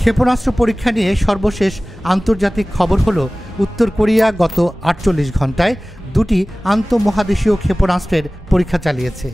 ক্ষেপণাস্ত্র পরীক্ষা নিয়ে সর্বশেষ আন্তর্জাতিক খবর হলো, উত্তর কোরিয়া গত আটচল্লিশ ঘন্টায় দুটি আন্তঃমহাদেশীয় ক্ষেপণাস্ত্রের পরীক্ষা চালিয়েছে।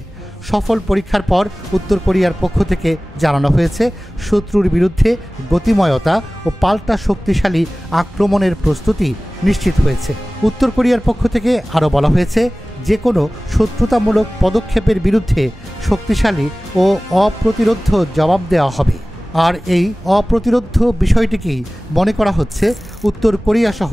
সফল পরীক্ষার পর উত্তর কোরিয়ার পক্ষ থেকে জানানো হয়েছে, শত্রুর বিরুদ্ধে গতিময়তা ও পাল্টা শক্তিশালী আক্রমণের প্রস্তুতি নিশ্চিত হয়েছে। উত্তর কোরিয়ার পক্ষ থেকে আরও বলা হয়েছে যে কোনো শত্রুতামূলক পদক্ষেপের বিরুদ্ধে শক্তিশালী ও অপ্রতিরোধ্য জবাব দেওয়া হবে। আর এই অপ্রতিরোধ বিষয়টিকেই মনে করা হচ্ছে উত্তর কোরিয়া সহ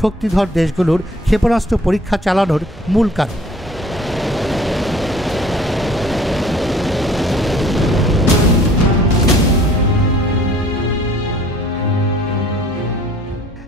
শক্তিধর দেশগুলোর ক্ষেপণাস্ত্র পরীক্ষা চালানোর মূল কারণ।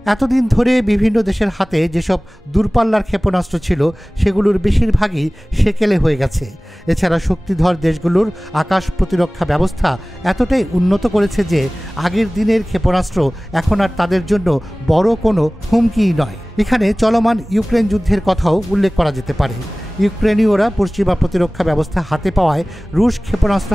এতদিন ধরে বিভিন্ন দেশের হাতে যেসব দূরপাল্লার ক্ষেপণাস্ত্র ছিল, সেগুলোর বেশিরভাগই সেকেলে হয়ে গেছে। এছাড়া শক্তিধর দেশগুলোর আকাশ প্রতিরক্ষা ব্যবস্থা এতটাই উন্নত করেছে যে, আগের দিনের ক্ষেপণাস্ত্র এখন আর তাদের জন্য বড় কোনো হুমকিই নয়। এখানে চলমান ইউক্রেন যুদ্ধের কথাও উল্লেখ করা যেতে পারে। ইউক্রেনীয়রা পশ্চিমা প্রতিরক্ষা ব্যবস্থা হাতে পাওয়ায় রুশ ক্ষেপণাস্ত্র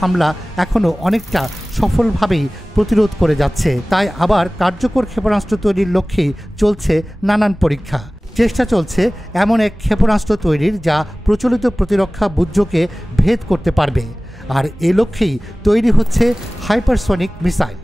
হামলা এখনও অনেকটা সফলভাবেই প্রতিরোধ করে যাচ্ছে। তাই আবার কার্যকর ক্ষেপণাস্ত্র তৈরির লক্ষ্যেই চলছে নানান পরীক্ষা। চেষ্টা চলছে এমন এক ক্ষেপণাস্ত্র তৈরির যা প্রচলিত প্রতিরক্ষা বুজ্জকে ভেদ করতে পারবে। আর এ লক্ষ্যেই তৈরি হচ্ছে হাইপারসনিক মিসাইল,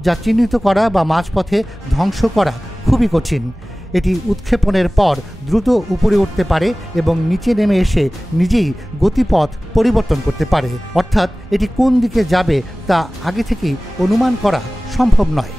যা চিহ্নিত করা বা মাঝপথে ধ্বংস করা খুবই কঠিন। এটি উৎক্ষেপণের পর দ্রুত উপরে উঠতে পারে এবং নিচে নেমে এসে নিজেই গতিপথ পরিবর্তন করতে পারে। অর্থাৎ এটি কোন দিকে যাবে তা আগে থেকেই অনুমান করা সম্ভব নয়।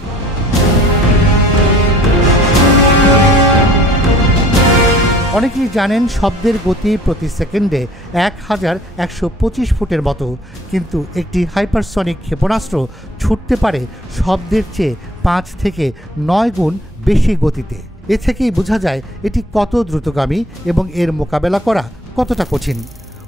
অনেকেই জানেন শব্দের গতি প্রতি সেকেন্ডে এক হাজার একশো পঁচিশ ফুটের মতো, কিন্তু একটি হাইপারসনিক ক্ষেপণাস্ত্র ছুটতে পারে শব্দের চেয়ে পাঁচ থেকে নয় গুণ বেশি গতিতে। এ থেকেই বোঝা যায় এটি কত দ্রুতগামী এবং এর মোকাবেলা করা কতটা কঠিন।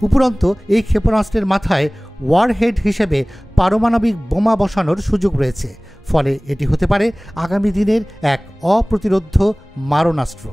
উপরন্ত, এই ক্ষেপণাস্ত্রের মাথায় ওয়ারহেড হিসেবে পারমাণবিক বোমা বসানোর সুযোগ রয়েছে, ফলে এটি হতে পারে আগামী দিনের এক অপ্রতিরোধ মারণাস্ত্র।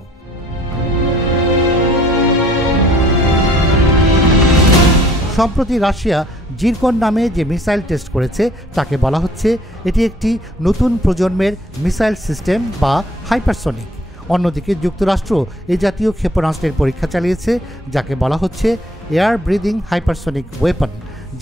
সম্প্রতি রাশিয়া জিরকন নামে যে মিসাইল টেস্ট করেছে, তাকে বলা হচ্ছে এটি একটি নতুন প্রজন্মের মিসাইল সিস্টেম বা হাইপারসনিক। অন্যদিকে যুক্তরাষ্ট্র এই জাতীয় ক্ষেপণাস্ত্রের পরীক্ষা চালিয়েছে, যাকে বলা হচ্ছে এয়ার ব্রিদিং হাইপারসনিক ওয়েপন,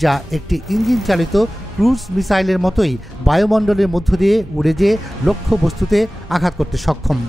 যা একটি ইঞ্জিন চালিত ক্রুজ মিসাইলের মতোই বায়ুমণ্ডলের মধ্য দিয়ে উড়ে যেয়ে লক্ষ্য বস্তুতে আঘাত করতে সক্ষম।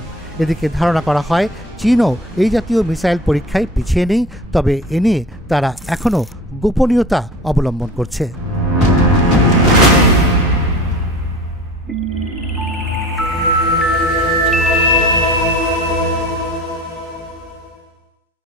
এদিকে ধারণা করা হয়, চীনও এই জাতীয় মিসাইল পরীক্ষায় পিছিয়ে নেই, তবে এ নিয়ে তারা এখনও গোপনীয়তা অবলম্বন করছে।